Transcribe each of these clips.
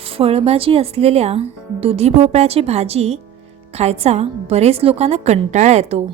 फळभाजी असलेल्या दुधी भोपळ्याची भाजी खायचा बरेच लोकांना कंटाळा येतो.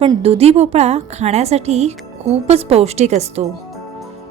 पण दुधी भोपळा खाण्यासाठी खूपच पौष्टिक असतो.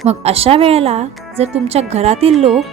मग अशा वेळेला जर तुमच्या घरातील लोक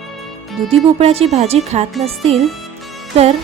दुधी भोपळ्याची भाजी खात नसतील तर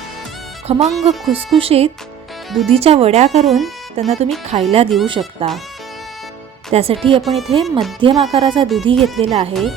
खमंग खुसखुशीत दुधीच्या वड्या करून त्यांना तुम्ही खायला देऊ शकता. त्यासाठी आपण इथे मध्यम आकाराचा दुधी घेतलेला आहे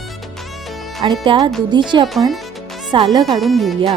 आणि त्या दुधीची आपण सालं काढून घेऊया.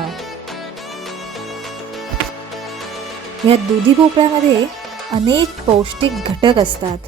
या दुधी भोपळ्यामध्ये अनेक पौष्टिक घटक असतात.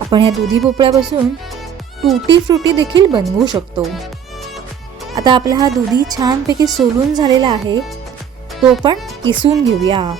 आपण या दुधी भोपळ्यापासून टूटी फ्रुटी देखील बनवू शकतो. आता आपला हा दुधी छानपैकी सोलून झालेला आहे तो पण किसून घेऊया.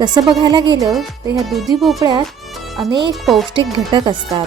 तसं बघायला गेलं तर ह्या दुधी भोपळ्यात अनेक पौष्टिक घटक असतात.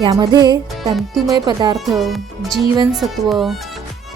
यामध्ये तंतुमय पदार्थ जीवनसत्व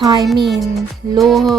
थायमिन लोह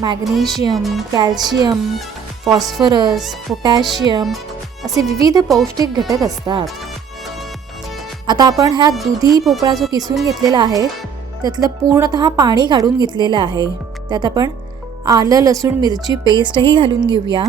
मॅग्नेशियम कॅल्शियम फॉस्फरस पोटॅशियम असे विविध पौष्टिक घटक असतात. आता आपण ह्या दुधी भोपळा जो किसून घेतलेला आहे. त्यातलं पूर्णतः पाणी काढून घेतलेलं आहे. त्यात आपण आलं लसूण मिरची पेस्टही घालून घेऊया.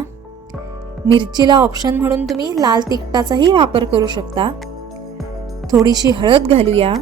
मिरचीला ऑप्शन म्हणून तुम्ही लाल तिखटाचाही वापर करू शकता. थोडीशी हळद घालूया.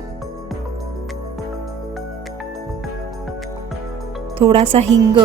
थोडासा हिंग.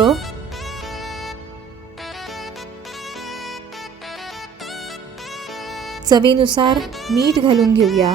चवीनुसार मीठ घालून घेऊया.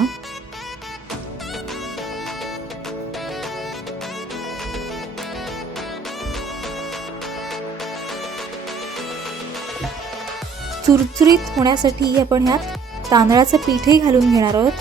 चुरचुरीत होण्यासाठी आपण ह्यात तांदळाचं पीठही घालून घेणार आहोत.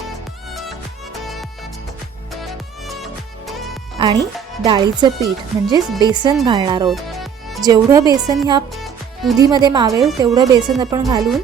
आणि डाळीचं पीठ म्हणजेच बेसन घालणार आहोत. जेवढं बेसन ह्या दुधीमध्ये मावेल तेवढं बेसन आपण घालून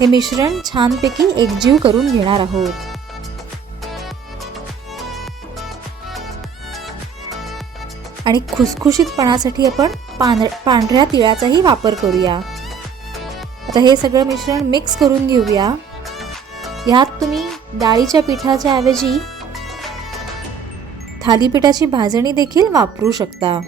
हे मिश्रण छानपैकी एकजीव करून घेणार आहोत. आणि खुसखुशीतपणासाठी आपण पांढ पांढऱ्या तिळाचाही वापर करूया. आता हे सगळं मिश्रण मिक्स करून घेऊया. ह्यात तुम्ही डाळीच्या पिठाच्या ऐवजी थालीपीठाची भाजणी देखील वापरू शकता.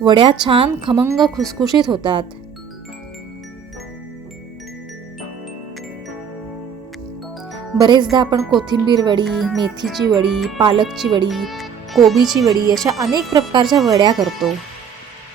वड्या छान खमंग खुसखुशीत होतात. बरेचदा आपण कोथिंबीर वडी मेथीची वडी पालकची वडी कोबीची वडी अशा अनेक प्रकारच्या वड्या करतो.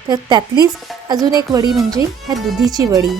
तर त्यातलीच अजून एक वडी म्हणजे ह्या दुधीची वडी.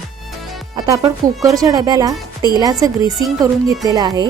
आता आपण कुकरच्या डब्याला तेलाचं ग्रेसिंग करून घेतलेलं आहे.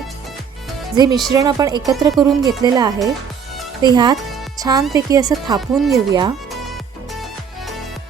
जे मिश्रण आपण एकत्र करून घेतलेलं आहे ते ह्यात छानपैकी असं थापून घेऊया.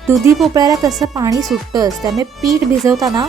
दुधी पोपळ्याला तसं पाणी सुटतंच त्यामुळे पीठ भिजवताना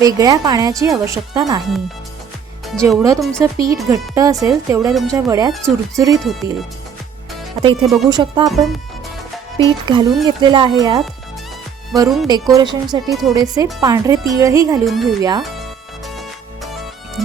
वेगळ्या पाण्याची आवश्यकता नाही. जेवढं तुमचं पीठ घट्ट असेल तेवढ्या तुमच्या वड्या चुरचुरीत होतील. आता इथे बघू शकता आपण पीठ घालून घेतलेलं आहे यात. वरून डेकोरेशनसाठी थोडेसे पांढरे तीळही घालून घेऊया.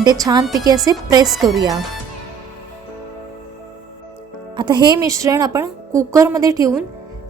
ते छानपैकी असे प्रेस करूया. आता हे मिश्रण आपण कुकरमध्ये ठेवून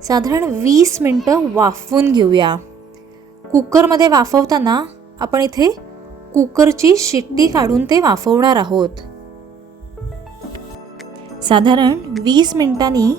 साधारण वीस मिनटं वाफवून घेऊया. कुकरमध्ये वाफवताना आपण इथे कुकरची शिट्टी काढून ते वाफवणार आहोत. साधारण वीस मिनटांनी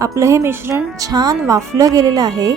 आपलं हे मिश्रण छान वाफलं गेलेलं आहे.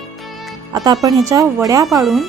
आता आपण ह्याच्या वड्या पाडून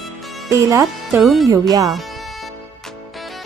तेलात तळून घेऊया.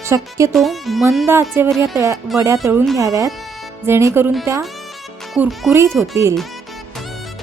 शक्यतो मंद आचेवर या तळ्या वड्या तळून घ्याव्यात जेणेकरून त्या कुरकुरीत होतील.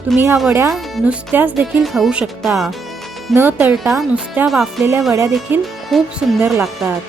तुम्ही ह्या वड्या नुसत्याच देखील खाऊ शकता. न तळता नुसत्या वाफलेल्या वड्या देखील खूप सुंदर लागतात.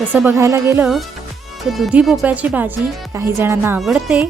तसं बघायला गेलं तर दुधी भोप्याची भाजी काही जणांना आवडते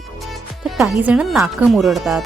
तर काही जण नाकं मुरडतात.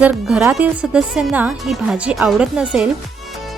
जर घरातील सदस्यांना ही भाजी आवडत नसेल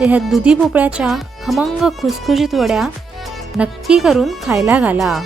तर ह्या दुधी भोपळ्याच्या खमंग खुसखुशीत वड्या नक्की करून खायला घाला.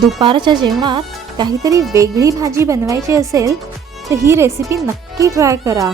दुपारच्या जेवणात काहीतरी वेगळी भाजी बनवायची असेल तर ही रेसिपी नक्की ट्राय करा.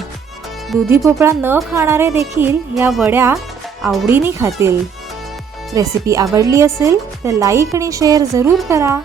दुधी भोपळा न खाणारे देखील या वड्या आवडीने खातील. रेसिपी आवडली असेल तर लाईक आणि शेअर जरूर करा.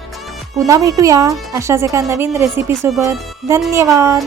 पुन्हा भेटूया अशाच एका नवीन रेसिपीसोबत धन्यवाद!